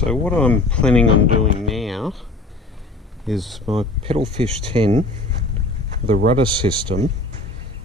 So what I'm planning on doing now is my Pedalfish 10, the rudder system,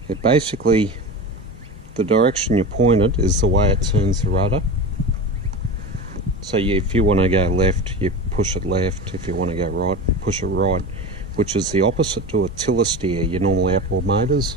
it basically, the direction you point it is the way it turns the rudder. So you, if you want to go left, you push it left. If you want to go right, push it right, which is the opposite to a tiller steer, your normal outboard motors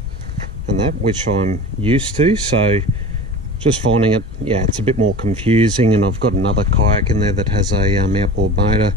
and that, which I'm used to. So just finding it, yeah, it's a bit more confusing. And I've got another kayak in there that has a um, outboard motor.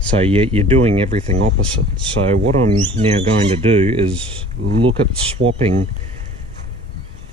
So you're doing everything opposite. So what I'm now going to do is look at swapping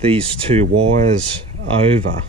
these two wires over.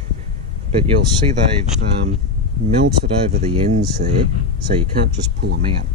But you'll see they've um, melted over the ends there, so you can't just pull them out.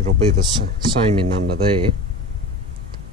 It'll be the same in under there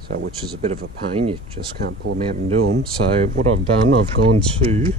so which is a bit of a pain you just can't pull them out and do them so what I've done I've gone to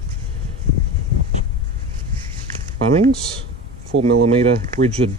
Bunnings 4mm rigid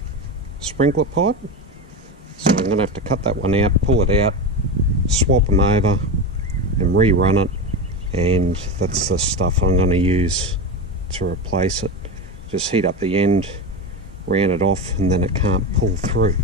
sprinkler pipe. So I'm to have to cut that one out pull it out swap them over and rerun it. And that's the stuff I'm going to use to replace it. Just heat up the end round it off and then it can't pull through.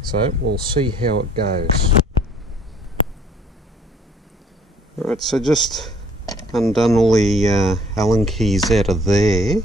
So we'll see how it goes Alright, so just undone all the uh, Allen keys out of there,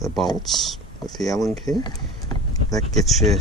the bolts with the Allen key. That gets you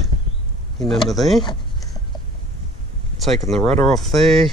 in under there. Taking the rudder off there.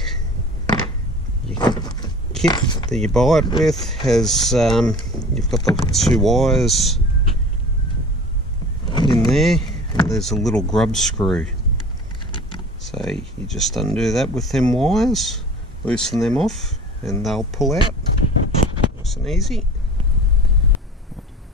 Your kit that you buy it with has, um, you've got the two wires in there. There's a little grub screw. So you just undo that with them wires loosen them off and they'll pull out. Nice and easy.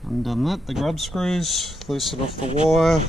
Undone that the grub screws. Loosen off the wire.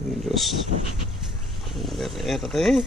And just bring that out of there.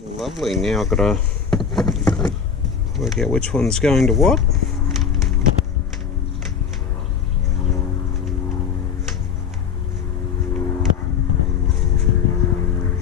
Lovely. Now I've got to work out which one's going to what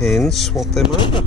and swap them over.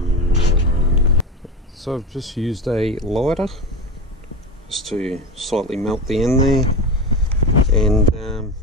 So I've just used a lighter just to slightly melt the end there and um,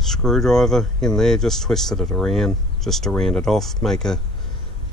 screwdriver in there just twisted it around just to round it off make a,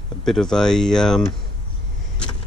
a bit of a um,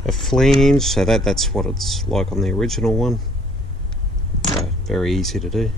a flange. So that that's what it's like on the original one. So very easy to do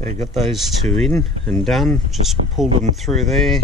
Got those two in and done. Just pulled them through there,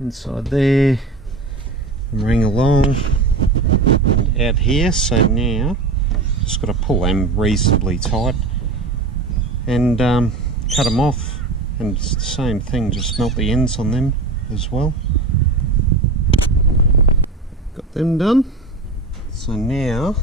inside there, and ring along out here. So now just got to pull them reasonably tight and um, cut them off. And it's the same thing, just melt the ends on them as well. Got them done. So now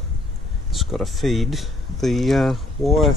it's got to feed the uh, wire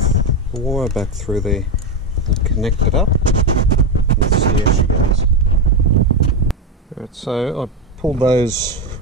the wire back through there and connect it up. And see how she goes. So I pulled those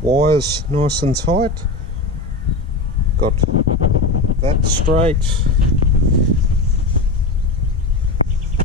wires nice and tight, got that straight,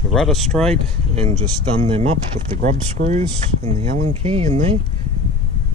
the rudder straight and just done them up with the grub screws and the Allen key in there.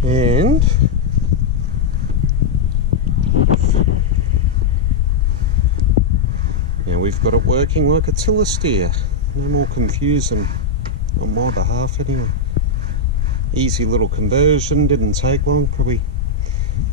And we've got it working like a tiller steer. No more confusion on my behalf anyway. Easy little conversion, didn't take long, probably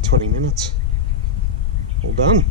20 minutes. All done.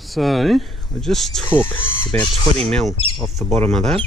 So, I just took about 20 mil off the bottom of that.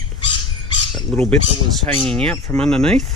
That little bit that was hanging out from underneath.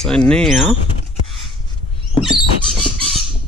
So now,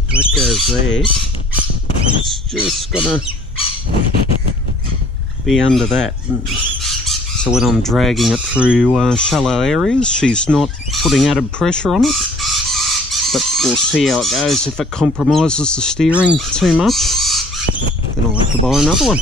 that goes there. It's just gonna be under that. So when I'm dragging it through uh, shallow areas, she's not putting added pressure on it. But we'll see how it goes. If it compromises the steering too much, then I'll have to buy another one.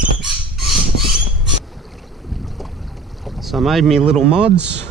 So I made me little mods.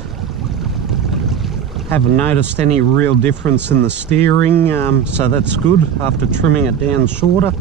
Haven't noticed any real difference in the steering, um, so that's good after trimming it down shorter.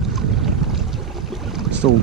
Still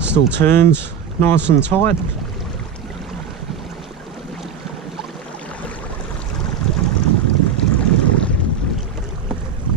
still turns nice and tight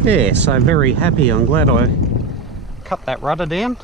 Yeah, so very happy. I'm glad I cut that rudder down.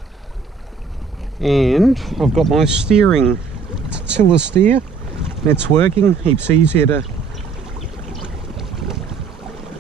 And I've got my steering tiller steer. It's working, heaps easier to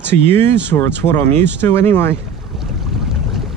to use, or it's what I'm used to anyway.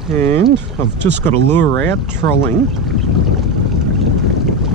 And I've just got a lure out, trolling.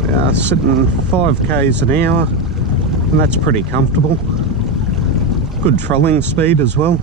Uh, sitting 5 k's an hour, and that's pretty comfortable. Good trolling speed as well.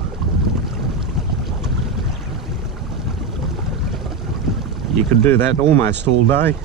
You could do that almost all day.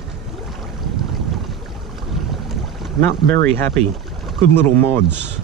Not very happy. Good little mods.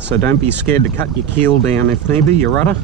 So don't be scared to cut your keel down if need be, your rudder.